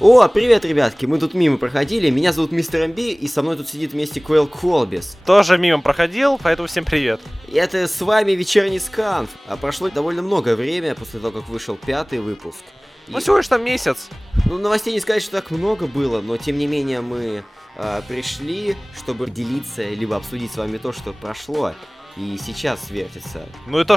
О, привет, ребятки, мы тут мимо проходили, меня зовут Мистер МБ, и со мной тут сидит вместе Квейл Колбис. Тоже мимо проходил, поэтому всем привет. И это с вами Вечерний Сканф. А прошло довольно много время после того, как вышел пятый выпуск. Ну всего лишь там месяц. Ну, новостей не сказать, что так много было, но тем не менее мы а, пришли, чтобы делиться, либо обсудить с вами то, что прошло и сейчас вертится. Ну и то,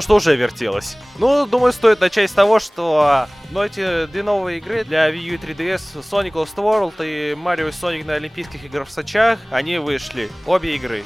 что уже вертелось. Ну, думаю, стоит начать с того, что ну, эти две новые игры для Wii U и 3DS, Sonic Lost World и Mario и Sonic на Олимпийских играх в Сочах, они вышли. Обе игры.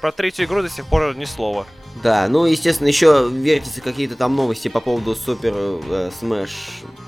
Про третью игру до сих пор ни слова. Да, ну, естественно, еще вертятся какие-то там новости по поводу Супер э, Smash.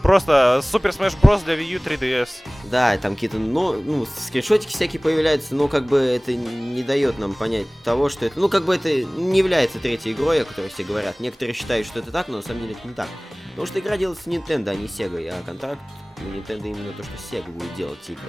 Просто Супер Smash Bros. для Wii U 3DS. Да, там какие-то, ну, ну, скриншотики всякие появляются, но как бы это не дает нам понять того, что это, ну, как бы это не является третьей игрой, о которой все говорят. Некоторые считают, что это так, но на самом деле это не так. Потому что игра делается Nintendo, а не Sega, а контракт у Nintendo именно то, что Sega будет делать игры.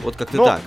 Вот как-то ну, так.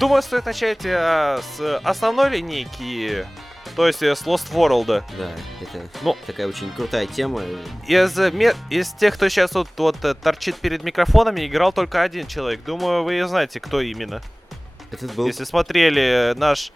Думаю, стоит начать а, с основной линейки то есть с Lost World. Да, это ну, такая очень крутая тема. Из, из тех, кто сейчас вот, вот э, торчит перед микрофонами, играл только один человек. Думаю, вы знаете, кто именно. Этот был... Если смотрели наш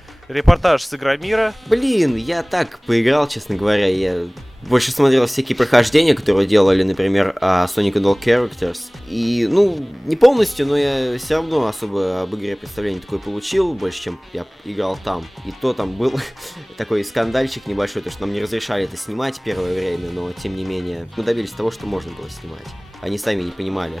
репортаж с Игромира. Блин, я так поиграл, честно говоря. Я больше смотрел всякие прохождения, которые делали, например, uh, Sonic and All Characters. И, ну, не полностью, но я все равно особо об игре представление такое получил, больше, чем я играл там. И то там был такой скандальчик небольшой, то что нам не разрешали это снимать первое время, но, тем не менее, мы добились того, что можно было снимать. Они сами не понимали,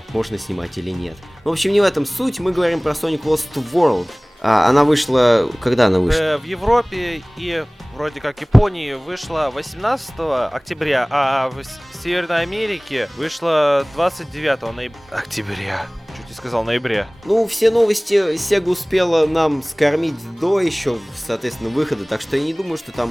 можно снимать или нет. В общем, не в этом суть, мы говорим про Sonic Lost World. А, она вышла... Когда она вышла? Э, в Европе и вроде как Японии вышла 18 октября, а в Северной Америке вышла 29 ноября. Октября чуть не сказал ноябре. Ну, все новости Sega успела нам скормить до еще, соответственно, выхода, так что я не думаю, что там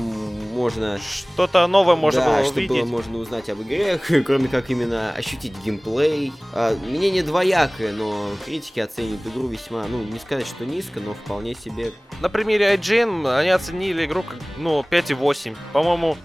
можно... Что-то новое можно да, было что увидеть. было можно узнать об игре, кроме как именно ощутить геймплей. А, мнение двоякое, но критики оценивают игру весьма, ну, не сказать, что низко, но вполне себе... На примере IGN они оценили игру как, ну, 5,8. По-моему,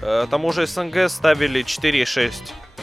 э, там уже СНГ ставили 4,6,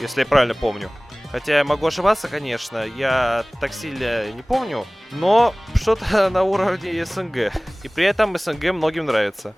если я правильно помню. Хотя я могу ошибаться, конечно, я так сильно не помню, но что-то на уровне СНГ. И при этом СНГ многим нравится.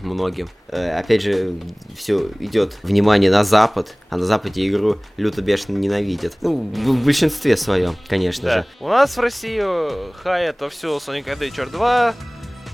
Многим. Э, опять же, все идет внимание на Запад, а на Западе игру люто бешено ненавидят. Ну, в большинстве своем, конечно да. же. У нас в России хаят во все Sonic Adventure 2,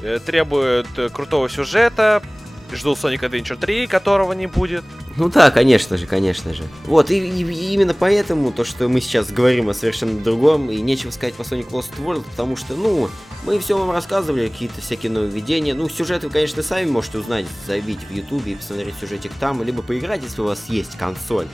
э, требуют крутого сюжета, жду Sonic Adventure 3, которого не будет. Ну да, конечно же, конечно же. Вот, и, и именно поэтому то, что мы сейчас говорим о совершенно другом, и нечего сказать по Sonic Lost World, потому что, ну, мы все вам рассказывали, какие-то всякие нововведения. Ну, сюжет вы, конечно, сами можете узнать, забить в Ютубе и посмотреть сюжетик там, либо поиграть, если у вас есть консоль.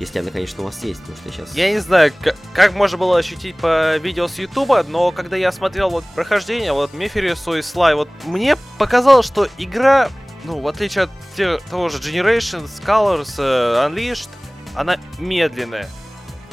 Если она, конечно, у вас есть, потому что сейчас... Я не знаю, как, можно было ощутить по видео с Ютуба, но когда я смотрел вот прохождение, вот Меферису и Слай, вот мне показалось, что игра ну, в отличие от те, того же Generations, Colors, э, Unleashed, она медленная.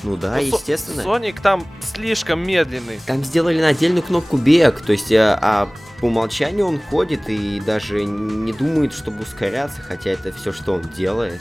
Ну да, ну, естественно. Sonic там слишком медленный. Там сделали на отдельную кнопку бег, то есть а, а по умолчанию он ходит и даже не думает, чтобы ускоряться, хотя это все, что он делает.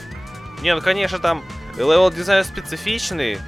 Не, ну конечно там level design специфичный,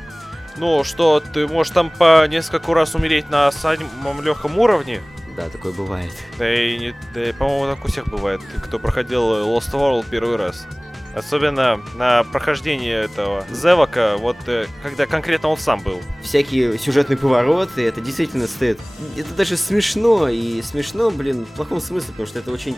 ну что ты можешь там по несколько раз умереть на самом легком уровне, да, такое бывает. Да и, не, да по-моему, так у всех бывает, кто проходил Lost World первый раз. Особенно на прохождении этого Зевака, вот э, когда конкретно он сам был. Всякие сюжетные повороты, это действительно стоит. Это даже смешно, и смешно, блин, в плохом смысле, потому что это очень...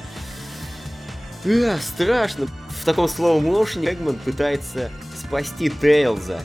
А, страшно. В таком словом моушене Эгман пытается спасти Тейлза.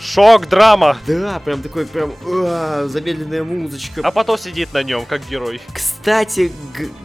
Шок, драма. Да, прям такой прям а, замедленная музычка. А потом сидит на нем, как герой. Кстати,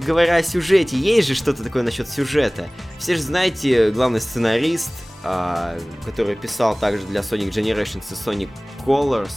говоря о сюжете, есть же что-то такое насчет сюжета. Все же знаете, главный сценарист, а, который писал также для Sonic Generations и Sonic Colors,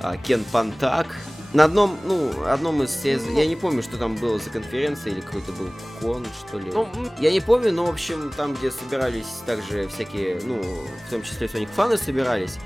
а, Кен Пантак. На одном, ну, одном из... Я, я не помню, что там было за конференция или какой-то был кон, что ли. Ну, я не помню, но, в общем, там, где собирались также всякие, ну, в том числе Sonic фаны собирались,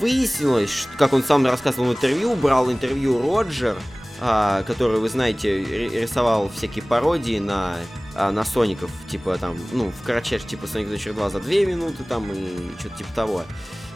выяснилось, как он сам рассказывал в интервью, брал интервью Роджер, а, который, вы знаете, рисовал всякие пародии на, а, на Соников, типа там, ну, в кратчайшем, типа Sonic Adventure 2 за 2 минуты там и что-то типа того.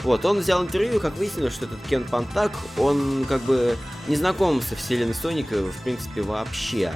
Вот, он взял интервью, как выяснилось, что этот Кен Пантак, он как бы не знаком со вселенной Соника, в принципе, вообще.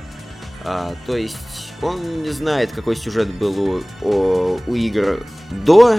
А, то есть, он не знает, какой сюжет был у, о, у игр до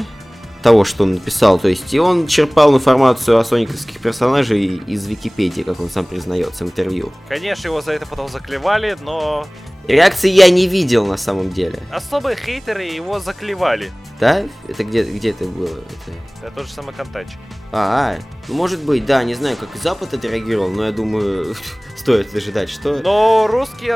того, что он написал. То есть, и он черпал информацию о сониковских персонажей из Википедии, как он сам признается в интервью. Конечно, его за это потом заклевали, но Реакции я не видел на самом деле. особые хейтеры его заклевали. Да? Это где, где это было? Это... Это тот же самый Контач. А, а, ну может быть, да, не знаю, как Запад отреагировал, но я думаю, стоит ожидать, что Но русские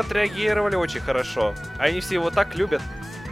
отреагировали очень хорошо. Они все его так любят.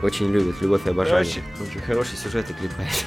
Очень любят любовь и обожание. Очень. Очень хороший сюжет и клепает.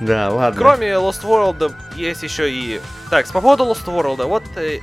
Да, ладно. Кроме Lost World есть еще и... Так, по поводу Lost World, вот э,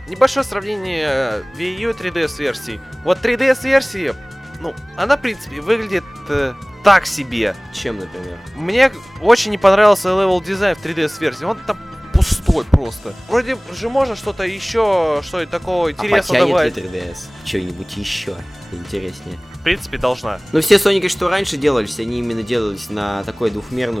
небольшое сравнение э, Wii U и 3DS версий. Вот 3DS версии, ну, она, в принципе, выглядит э, так себе. Чем, например? Мне очень не понравился level design в 3DS версии. Он там пустой просто. Вроде же можно что-то еще, что-то такого А интересного добавить. ли 3DS? Что-нибудь еще интереснее? В принципе, должна. Ну, все Соники, что раньше делались, они именно делались на такое двухмерное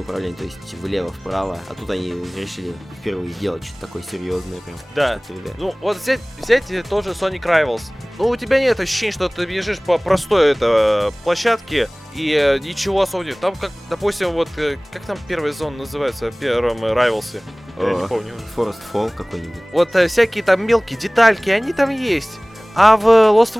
управление, то есть влево-вправо. А тут они решили впервые сделать что-то такое серьезное прям. Да. что 3D. Ну, вот взять, взять э, тот же Sonic Rivals. Ну, у тебя нет ощущения, что ты бежишь по простой это, площадке и э, ничего особо нет. Там, как, допустим, вот, э, как там первая зона называется в первом э, Rivals? Я не помню. Forest Fall какой-нибудь. Вот э, всякие там мелкие детальки, они там есть. А в Lost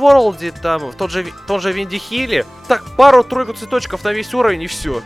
World, там, в тот же, Ви- тот же Винди Хилле, так пару-тройку цветочков на весь уровень и все.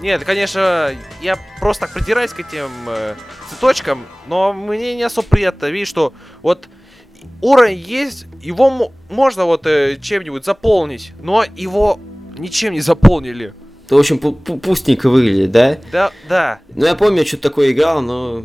Нет, конечно, я просто так придираюсь к этим э, цветочкам, но мне не особо приятно видеть, что вот уровень есть, его мо- можно вот э, чем-нибудь заполнить, но его ничем не заполнили. Это, в общем, пу- пу- пустенько выглядит, да? Да, да. Ну, я помню, я что-то такое играл, но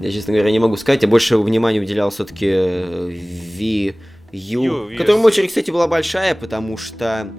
я, честно говоря, не могу сказать. Я больше внимания уделял все-таки V Ю, которая с- очередь, кстати, была большая, потому что,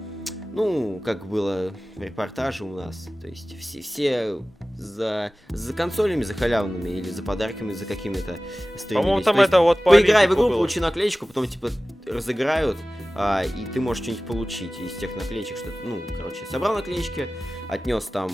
ну, как было в репортаже у нас, то есть все, все за, за консолями, за халявными или за подарками, за какими-то стримами. По-моему, там То это вот по Поиграй в игру, было. получи наклеечку, потом, типа, разыграют, а, и ты можешь что-нибудь получить из тех наклеечек, что ну, короче, собрал наклеечки, отнес там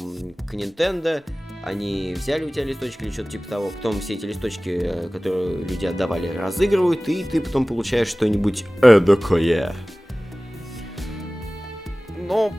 к Nintendo, они взяли у тебя листочки или что-то типа того, потом все эти листочки, э, которые люди отдавали, разыгрывают, и ты потом получаешь что-нибудь эдакое. Ну,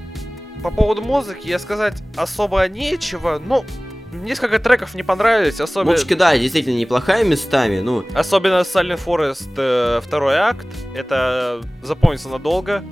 по поводу музыки я сказать особо нечего. Ну, несколько треков не понравились, особенно, Музычка, да, действительно неплохая местами, ну, особенно Silent Forest э, второй акт. Это запомнится надолго.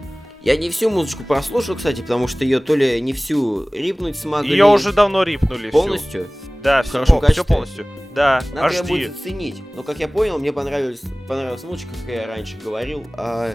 я не всю музычку прослушал, кстати, потому что ее то ли не всю рипнуть смогли. Ее уже давно рипнули. всю. полностью. Да, в все, хорошем все качестве? полностью. Да, Надо ее HD. будет оценить. Но, как я понял, мне понравилась, понравилась музычка, как я раньше говорил, а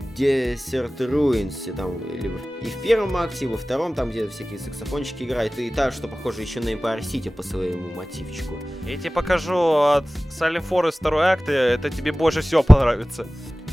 в Desert Ruins, там, либо и в первом акте, и во втором, там, где всякие саксофончики играют, и та, что похоже еще на Empire City по своему мотивчику. Я тебе покажу от Silent Forest второй акт, и это тебе больше всего понравится.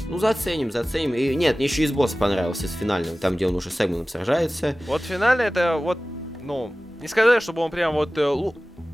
Ну, заценим, заценим. И нет, мне еще из босса понравился, с финальным, там, где он уже с Эгманом сражается. Вот финально это вот, ну, не сказать, чтобы он прям вот, э,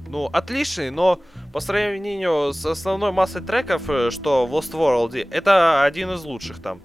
ну, отличный, но по сравнению с основной массой треков, э, что в Lost World, это один из лучших там.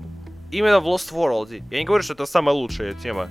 Именно в Lost World. Я не говорю, что это самая лучшая тема.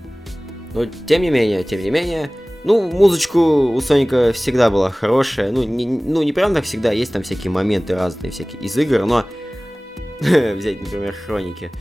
Но, тем не менее, тем не менее, ну, музычку у Соника всегда была хорошая. Ну, не, ну, не прям так всегда, есть там всякие моменты разные, всякие из игр, но взять, например, хроники.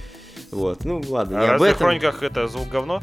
Вот, ну ладно, А не об разве в этом. хрониках это звук говно?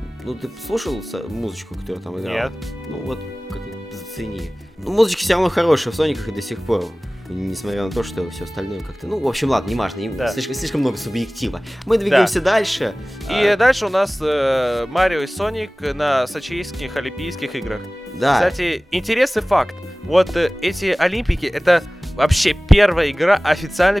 Ну, ты слушал музычку, которую там играл? Нет. Ну, вот, как зацени. Ну, музычки все равно хорошие в Сониках и до сих пор. Несмотря на то, что все остальное как-то... Ну, в общем, ладно, не важно. не- Да. Слишком, слишком много субъектива. Мы двигаемся дальше. И А, дальше у нас э, Марио и Соник на сочийских Олимпийских играх. да, Кстати, интересный факт. Вот э, эти Олимпики, это вообще первая игра, официально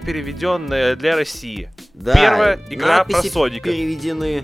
переведенная для России. да. первая игра про Соника. переведены.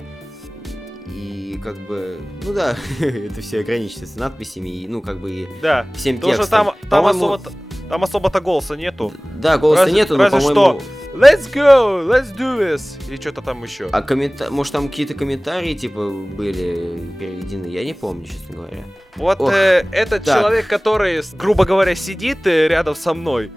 И как бы... Ну да, это все ограничивается надписями и, ну, как бы и Да. всем Потому что текстом. там, там По-моему, особо там особо-то голоса нету. Да, голоса Разве- нету, но, разве по-моему... Let's go, let's do this. И что-то там еще. А коммента... может там какие-то комментарии типа были переведены, я не помню, честно говоря. Вот Ох, э, этот так. человек, который, грубо говоря, сидит э, рядом со мной,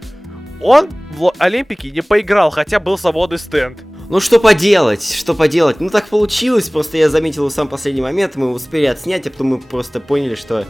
он в Олимпике не поиграл, хотя был свободный стенд. Ну что поделать, что поделать? Ну так получилось, просто я заметил в сам последний момент, мы успели отснять, а потом мы просто поняли, что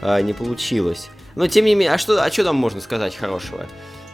а, не получилось. Но тем не менее, а что, а что там можно сказать хорошего?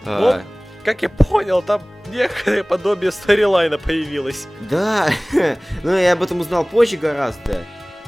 А, Как я понял, там некое подобие сторилайна появилось. да, ну я об этом узнал позже гораздо.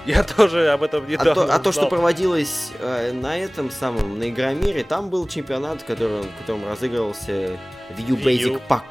Я тоже об этом А недавно то, а то, что проводилось э, на этом самом, на Игромире, там был чемпионат, который, в котором разыгрывался Wii Basic. Pack.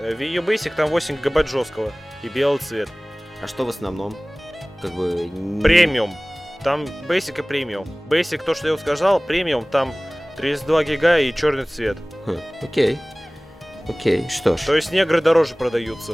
Э, Wii U Basic там 8 ГБ жесткого и белый цвет. А что в основном? Как бы... н- Премиум. Там Basic и премиум. Basic, то, что я вот сказал, премиум, там 32 гига и черный цвет. Хм, окей. Окей, что ж. То есть негры дороже продаются.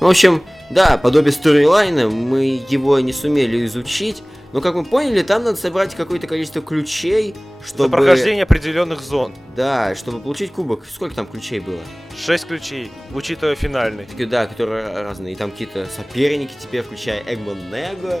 В общем, да, подобие сторилайна, мы его не сумели изучить, но, как мы поняли, там надо собрать какое-то количество ключей, чтобы... За прохождение определенных зон. Да, чтобы получить кубок. Сколько там ключей было? 6 ключей, учитывая финальный. Такие, да, которые разные. И там какие-то соперники тебе, включая Эгман Него.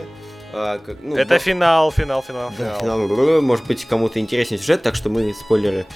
А, как- ну, Это ба- финал, финал, финал, Да, финал. финал. Может быть, кому-то интереснее сюжет, так что мы спойлеры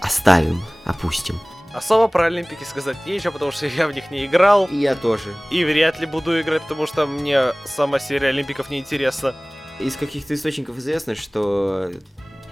оставим, опустим. Особо про Олимпики сказать нечего, потому что я в них не играл. И я тоже. И вряд ли буду играть, потому что мне сама серия Олимпиков не интересна. Из каких-то источников известно, что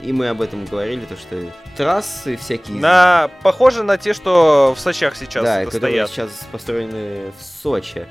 и мы об этом говорили, то что трассы всякие. На... Похоже на те, что в Сочах сейчас да, которые стоят. сейчас построены в Сочи.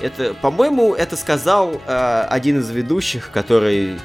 Это, по-моему, это сказал э, один из ведущих, который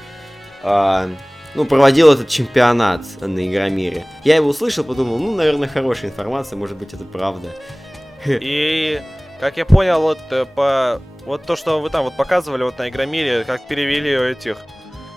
э, ну, проводил этот чемпионат на Игромире. Я его услышал, подумал, ну, наверное, хорошая информация, может быть, это правда. И, как я понял, вот э, по... Вот то, что вы там вот показывали вот на Игромире, как перевели этих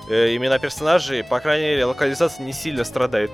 э, имена персонажей, по крайней мере, локализация не сильно страдает.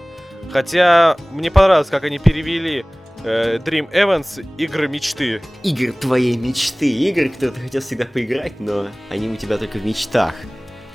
Хотя мне понравилось, как они перевели э, Dream Events игры мечты. Игр твоей мечты, игры, которые ты хотел всегда поиграть, но они у тебя только в мечтах.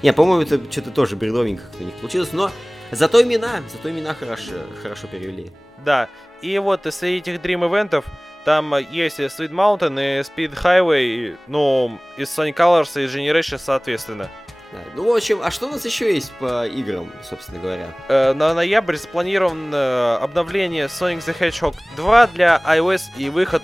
Не, по-моему, это что-то тоже бредовенько как у них получилось, но зато имена, зато имена хорошо, хорошо перевели. Да, и вот среди этих Dream Eventов там есть Sweet Mountain и Speed Highway, ну, из Sonic Colors и Generation соответственно. Да, Ну, в общем, а что у нас еще есть по играм, собственно говоря? Э, на ноябрь спланировано э, обновление Sonic the Hedgehog 2 для iOS и выход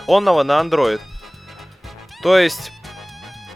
онного на Android. То есть,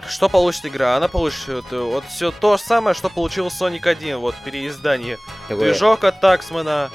что получит игра? Она получит э, вот все то же самое, что получил Sonic 1, вот переиздание. Такое Движок от Таксмана,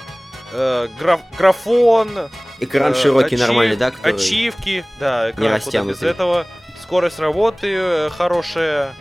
э, граф- графон, экран э, широкий, ачив- нормальный, да? который- Ачивки, да, экран куда без этого. Скорость работы э, хорошая.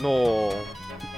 Ну,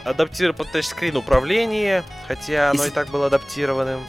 адаптирован под тачскрин управление, хотя оно Если- и так было адаптированным.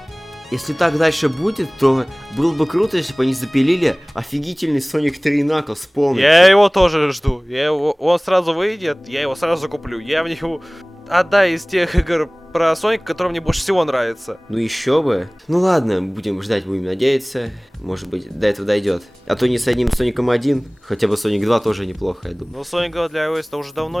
Если так дальше будет, то было бы круто, если бы они запилили офигительный Sonic 3 Knuckles полностью. Я его тоже жду. Я его, он сразу выйдет, я его сразу куплю. Я в него одна из тех игр про Соника, которая мне больше всего нравится. Ну еще бы. Ну ладно, будем ждать, будем надеяться. Может быть, до этого дойдет. А то не с одним Соником 1, хотя бы Sonic 2 тоже неплохо, я думаю. Но Соника для iOS уже давно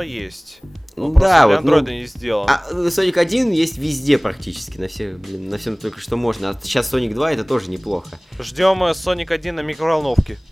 есть. Ну да, для вот. ну, Android не сделан. А э, Sonic 1 есть везде практически, на всех, блин, на всем только что можно. А сейчас Sonic 2 это тоже неплохо. Ждем э, Sonic 1 на микроволновке.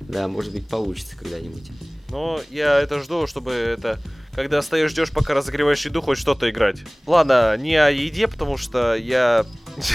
Да, может быть получится когда-нибудь. Но я это жду, чтобы это... Когда стоишь, ждешь, пока разогреваешь еду, хоть что-то играть. Ладно, не о еде, потому что я...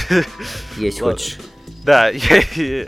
Есть хочешь. Да, я...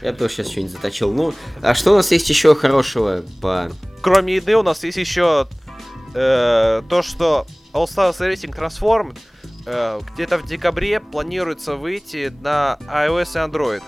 Я тоже сейчас что-нибудь заточил. Ну, а что у нас есть еще хорошего по... Кроме еды у нас есть еще э, то, что All Stars Racing Transformed э, где-то в декабре планируется выйти на iOS и Android.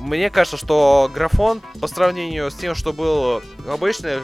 Мне кажется, что графон по сравнению с тем, что был в обычных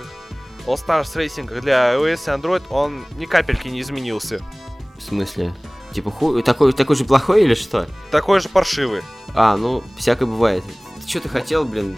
All Stars Racing для iOS и Android, он ни капельки не изменился. В смысле? Типа, ху... такой, такой же плохой или что? Такой же паршивый. А, ну, всякое бывает. Ты что ты хотел, блин,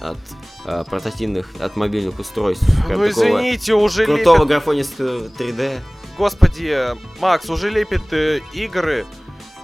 от а, портативных, от мобильных устройств? Прям ну извините, уже Крутого лепят... графонистого 3D. Господи, Макс, уже лепит э, игры,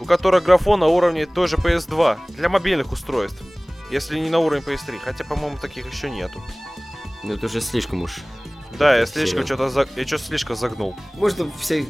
у которых графон на уровне той же PS2 для мобильных устройств. Если не на уровне PS3, хотя, по-моему, таких еще нету. Ну, это уже слишком уж. Да, я слишком что-то за... я что-то слишком загнул. Можно все...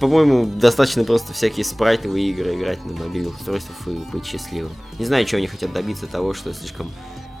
По-моему, достаточно просто всякие спрайтовые игры играть на мобильных устройствах и быть счастливым. Не знаю, чего они хотят добиться того, что слишком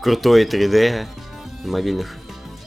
крутое 3D на мобильных.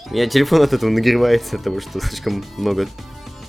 У меня телефон от этого нагревается, от того, что слишком много...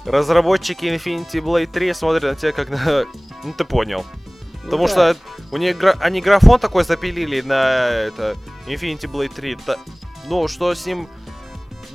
Разработчики Infinity Blade 3 смотрят на тебя как на... Ну ты понял. Ну Потому да. что у них гра- они графон такой запилили на это Infinity Blade 3. та- Ну, что с ним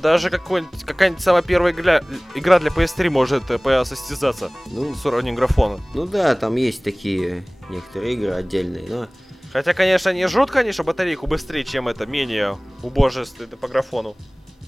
даже какой-нибудь, какая-нибудь самая первая игра, игра для PS3 может э, посостязаться Ну, с уровнем графона. ну да, там есть такие некоторые игры отдельные, но... Хотя, конечно, не жрут, конечно, батарейку быстрее, чем это, менее убожественно по графону.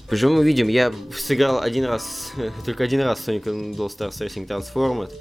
Поживем увидим. Я сыграл один раз, только один раз Sonic All Stars Racing Transformed.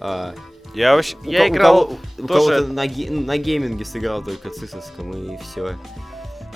А, Я вообще, у я ко- у играл, кого- у тоже- кого-то на, на гейминге сыграл только цисовском и все.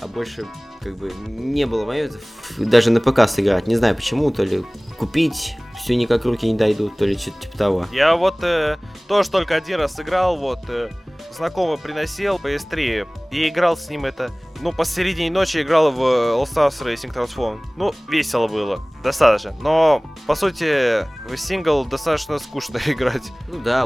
А больше как бы не было моментов даже на ПК сыграть. Не знаю почему, то ли купить все никак руки не дойдут, то ли что-то типа того. я вот э, тоже только один раз играл, вот, э, знакомый приносил PS3 и играл с ним это, ну, посередине ночи играл в э, All Stars Racing Transform. Ну, весело было, достаточно. Но, по сути, в сингл достаточно скучно играть. Ну да,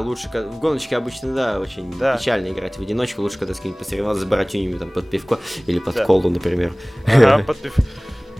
лучше в гоночке обычно, да, очень Да. печально играть в одиночку. Лучше когда с кем-нибудь посоревноваться с братюнями там под пивко или под Да. колу, например. Ага, под-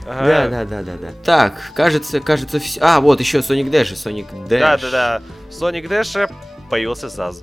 Ага. Да, да, да, да, да. Так, кажется, кажется, все. А, вот еще Sonic Dash, Sonic Dash. Да, да, да. Sonic Dash появился Заз.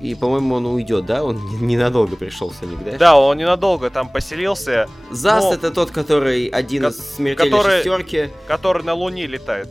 И, по-моему, он уйдет, да? Он не- ненадолго пришел Sonic Dash. Да, он ненадолго там поселился, Зас но- это тот, который один Ко- из смертельной который- шестерки. который на Луне летает.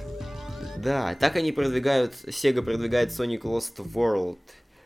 Да, так они продвигают, Sega продвигает Sonic Lost World,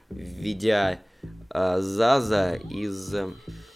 введя а, Заза из, э,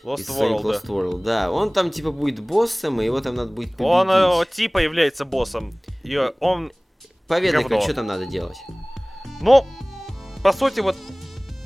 Lost из Sonic World. да. Lost World. Да, он там типа будет боссом, и его там надо будет победить. Он э, типа является боссом. И э, он, Поведай, как что там надо делать. ну, по сути, вот,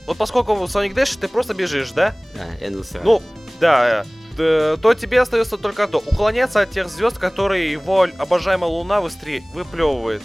вот поскольку в Sonic Dash ты просто бежишь, да? Да, Endless. Ну, да, то тебе остается только то, уклоняться от тех звезд, которые его обожаемая Луна выстре... выплевывает.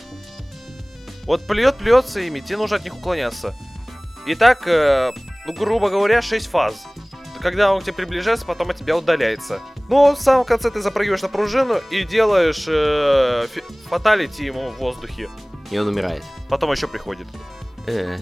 Вот плюет, плюется ими, тебе нужно от них уклоняться. И так, э, ну, грубо говоря, 6 фаз. Когда он к тебе приближается, потом от тебя удаляется. Ну, в самом конце ты запрыгиваешь на пружину и делаешь э, фаталити ему в воздухе. И он умирает. Потом еще приходит. Э.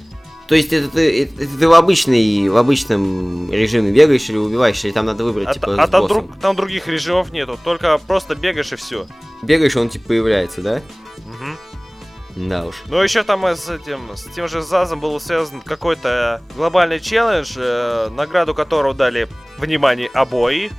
То есть это ты, это ты в обычной, в обычном режиме бегаешь или убиваешь, или там надо выбрать, А, типа, а там, друг- там других режимов нету, только просто бегаешь и все. Бегаешь, он типа появляется, да? Угу. Да уж. Ну, еще там э, с этим, с тем же Зазом был связан какой-то глобальный челлендж, э, награду которого дали, внимание, обои.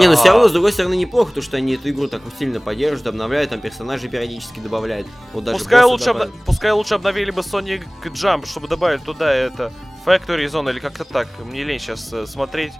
Не, но Да. все равно, с другой стороны, неплохо, то, что они эту игру так усиленно поддерживают, обновляют, там персонажей периодически добавляют. Вот даже Пускай лучше, обна- пускай лучше обновили бы Sonic Jump, чтобы добавили туда это Factory Zone или как-то так. Мне лень сейчас смотреть.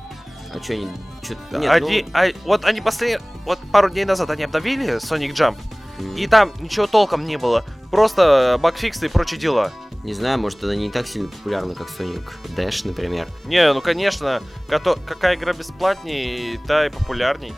А что они... Чё... Нет, Они, а, вот они последние, вот пару дней назад они обновили Sonic Jump, ну, м, и там ничего толком не было. Просто багфиксы и прочие дела. Не знаю, может, она не так сильно популярна, как Sonic Dash, например. Не, ну конечно, като- какая игра бесплатней, та и популярней.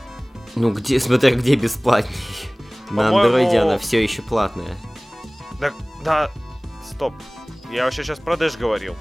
Ну, где, смотря где бесплатней. На По-моему- андроиде она все еще платная. Да, да, стоп. Я вообще сейчас про Dash говорил.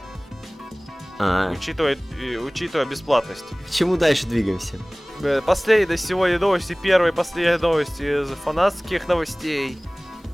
А, Учитывая, учитывая бесплатность. к чему дальше двигаемся? Э, Последние сегодня новости, первые последние новости из фанатских новостей.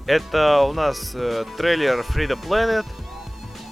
Это у нас э, трейлер Freedom Planet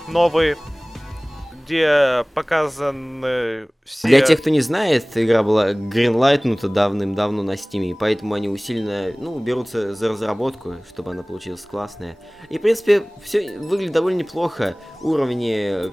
новый, где показаны все... Для тех, кто не знает, игра была гринлайтнута давным-давно на стиме, и поэтому они усиленно, ну, берутся за разработку, чтобы она получилась классная. И, в принципе, все выглядит довольно неплохо. Уровни,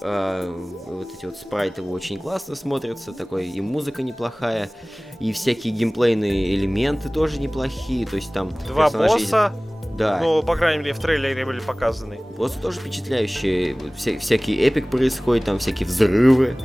э, вот эти вот спрайты очень классно смотрятся, такой и музыка неплохая, и всякие геймплейные элементы тоже неплохие, то есть там... Два персонажи босса, Да, ну, по крайней мере, в трейлере были показаны. боссы тоже впечатляющие, вся- всякий эпик происходит, там всякие взрывы.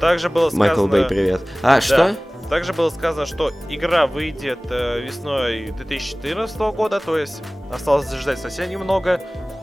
Также было сказано... Майкл Бэй, привет. А, что? Также было сказано, что игра выйдет э, весной 2014 года, то есть осталось ждать совсем немного.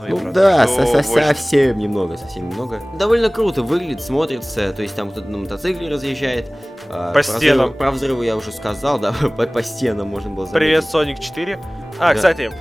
Ну правда, да, со- со- совсем немного, совсем немного. Довольно круто выглядит, смотрится, то есть там кто-то на мотоцикле разъезжает. а, По про стенам. взрывы- Про взрывы я уже сказал, да, по, по стенам можно было заметить. Привет, Sonic 4. А, Да. кстати,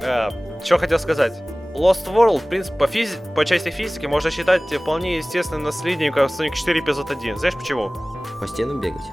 что хотел сказать. Lost World, в принципе, по, физи- по части физики можно считать вполне естественным наследником Sonic 4 эпизод 1. Знаешь почему? По стенам бегать.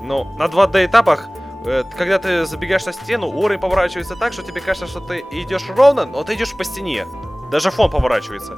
Ну, на 2D этапах, э, когда ты забегаешь на стену, уровень поворачивается так, что тебе кажется, что ты идешь ровно, но ты идешь по стене. Даже фон поворачивается.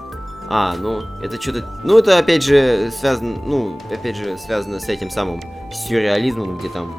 А, ну, это что-то... Ну, это, опять же, связано... Ну, опять же, связано с этим самым сюрреализмом, где там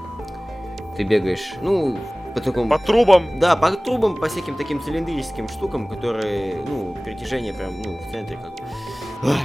ты бегаешь... Ну, по такому... По трубам. Да, по трубам, по всяким таким цилиндрическим штукам, которые, ну, притяжение прям, ну, в центре как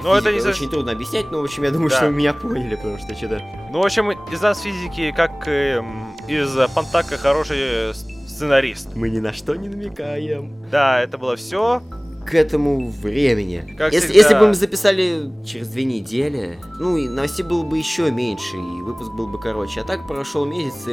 Ну, это не за- очень трудно объяснять, но, в общем, я думаю, Да. что вы меня поняли, потому что что-то... Ну, в общем, из нас физики, как эм, из Пантака хороший э, сценарист. Мы ни на что не намекаем. Да, это было все. К этому времени. Как если, всегда. если бы мы записали через две недели, ну и новостей было бы еще меньше, и выпуск был бы короче. А так прошел месяц, и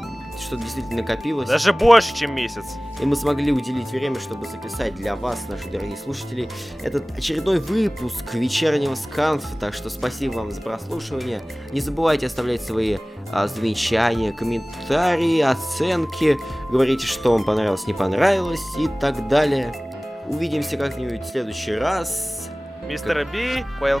что-то действительно накопилось. Даже больше, чем месяц. И мы смогли уделить время, чтобы записать для вас, наши дорогие слушатели, этот очередной выпуск вечернего сканфа. Так что спасибо вам за прослушивание. Не забывайте оставлять свои а, замечания, комментарии, оценки. Говорите, что вам понравилось, не понравилось и так далее. Увидимся как-нибудь в следующий раз. Мистер Би, Куайл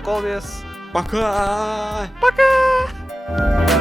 Колвис. Пока! Пока!